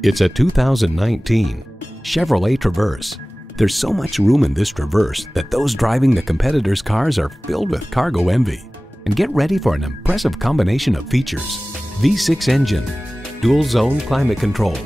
It's a 2019 Chevrolet Traverse. There's so much room in this Traverse that those driving the competitors' cars are filled with cargo envy. And get ready for an impressive combination of features. V6 engine, dual zone climate control,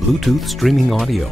Bluetooth streaming audio,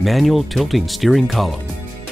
manual tilting steering column,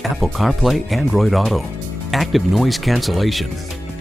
Apple CarPlay Android Auto, active noise cancellation,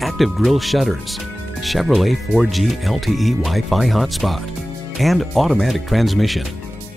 active grille shutters, Chevrolet 4G LTE Wi-Fi hotspot, and automatic transmission.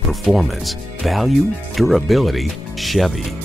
Performance, value, durability, Chevy.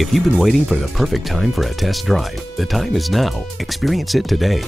If you've been waiting for the perfect time for a test drive, the time is now. Experience it today.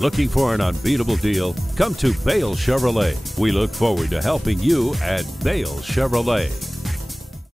Looking for an unbeatable deal? Come to Bale Chevrolet. We look forward to helping you at Bale Chevrolet.